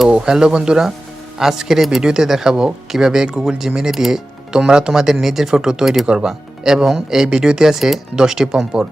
তো হ্যালো বন্ধুরা, আজকের এই ভিডিওতে দেখাবো কীভাবে গুগল জিমিনি দিয়ে তোমরা তোমাদের নিজের ফটো তৈরি করবা এবং এই ভিডিওতে আছে দশটি পম্পট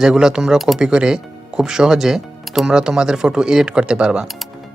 যেগুলো তোমরা কপি করে খুব সহজে তোমরা তোমাদের ফটো এডিট করতে পারবা।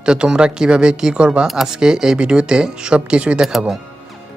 তো তোমরা কীভাবে কি করবা, আজকে এই ভিডিওতে সব কিছুই দেখাবো।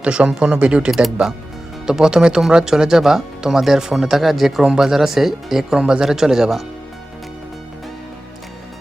তো সম্পূর্ণ ভিডিওটি দেখবা। তো প্রথমে তোমরা চলে যাবা তোমাদের ফোনে থাকা যে ক্রোম বাজার আছে, এই ক্রোম বাজারে চলে যাবা।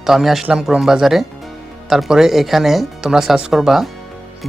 তো আমি আসলাম ক্রোম বাজারে। তারপরে এখানে তোমরা সার্চ করবা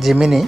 জিমিনি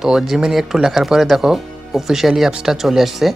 তো জিমিনি একটু লেখার পরে দেখো অফিসিয়ালি অ্যাপসটা চলে আসছে।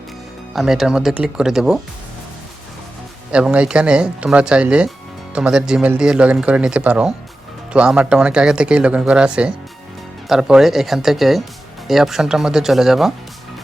আমি এটার মধ্যে ক্লিক করে দেব। এবং এইখানে তোমরা চাইলে তোমাদের জিমেল দিয়ে লগ করে নিতে পারো। তো আমারটা অনেক আগে থেকেই লগ করা আছে। তারপরে এখান থেকে এই অপশনটার মধ্যে চলে যাবা।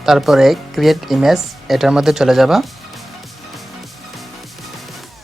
তারপরে ক্রিয়েট ইমেজ এটার মধ্যে চলে যাবা।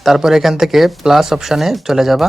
তারপর এখান থেকে প্লাস অপশনে চলে যাবা।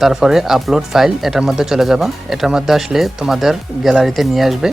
তারপরে আপলোড ফাইল এটার মধ্যে চলে যাবা। এটার মধ্যে আসলে তোমাদের গ্যালারিতে নিয়ে আসবে।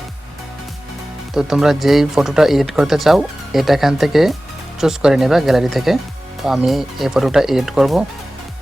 তো তোমরা যেই ফটোটা এডিট করতে চাও এটা এখান থেকে চুজ করে নেবা গ্যালারি থেকে। তো আমি এই ফটোটা এডিট করব,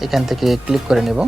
এখান থেকে ক্লিক করে নেব।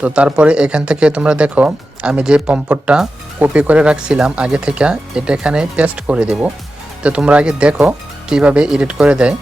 তো তারপরে এখান থেকে তোমরা দেখো, আমি যে পম্পটটা কপি করে রাখছিলাম আগে থেকে, এটা এখানে পেস্ট করে দেব। তো তোমরা আগে দেখো কীভাবে এডিট করে দেয়।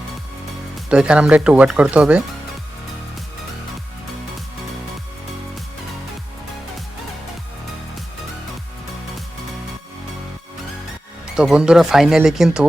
তো এখানে আমরা একটু ওয়েট করতে হবে। তো বন্ধুরা ফাইনালি কিন্তু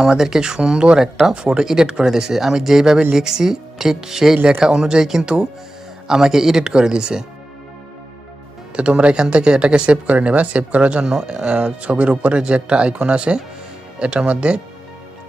আমাদেরকে সুন্দর একটা ফটো এডিট করে দিয়েছে। আমি যেইভাবে লিখছি, ঠিক সেই লেখা অনুযায়ী কিন্তু আমাকে এডিট করে দিয়েছে। তো তোমরা এখান থেকে এটাকে সেভ করে নেবা। সেভ করার জন্য ছবির উপরে যে একটা আইকন আছে, এটার মধ্যে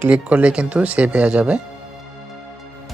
ক্লিক করলে কিন্তু সেভ হয়ে যাবে।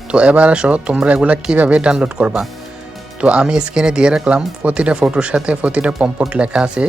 তো এবার আসো, তোমরা এগুলা কীভাবে ডাউনলোড করবা? তো আমি স্ক্রিনে দিয়ে রাখলাম, প্রতিটা ফটোর সাথে প্রতিটা পম্পট লেখা আছে।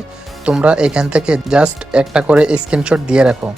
তোমরা এখান থেকে জাস্ট একটা করে স্ক্রিনশট দিয়ে রাখো।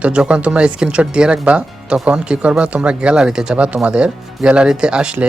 তো যখন তোমরা স্ক্রিনশট দিয়ে রাখবা, তখন কি করবা? তোমরা গ্যালারিতে যাবা তোমাদের। গ্যালারিতে আসলে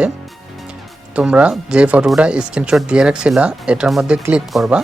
তোমরা যে ফটোটা স্ক্রিনশট দিয়ে রাখছিলা, এটার মধ্যে ক্লিক করবা।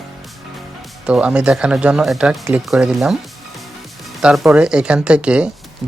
তো আমি দেখানোর জন্য এটা ক্লিক করে দিলাম। তারপরে এখান থেকে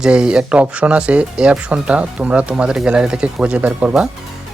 যেই একটা অপশন আছে, এই অপশনটা তোমরা তোমাদের গ্যালারি থেকে খুঁজে বের করবা।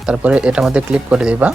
তারপরে এটার মধ্যে ক্লিক করে দিবা।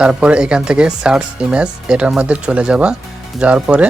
তারপরে এখান থেকে সার্চ ইমেজ এটার মধ্যে চলে যাবা। যাওয়ার পরে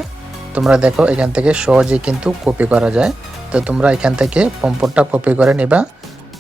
তোমরা দেখো এখান থেকে সহজেই কিন্তু কপি করা যায়। তো তোমরা এখান থেকে পম্পটটা কপি করে নেবা।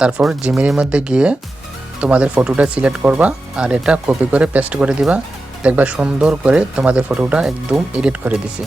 তারপর জিমিনির মধ্যে গিয়ে তোমাদের ফটোটা সিলেক্ট করবা আর এটা কপি করে পেস্ট করে দিবা। দেখবা সুন্দর করে তোমাদের ফটোটা একদম এডিট করে দিছি।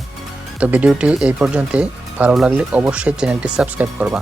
তো ভিডিওটি এই পর্যন্তই। ভালো লাগলে অবশ্যই চ্যানেলটি সাবস্ক্রাইব করবা।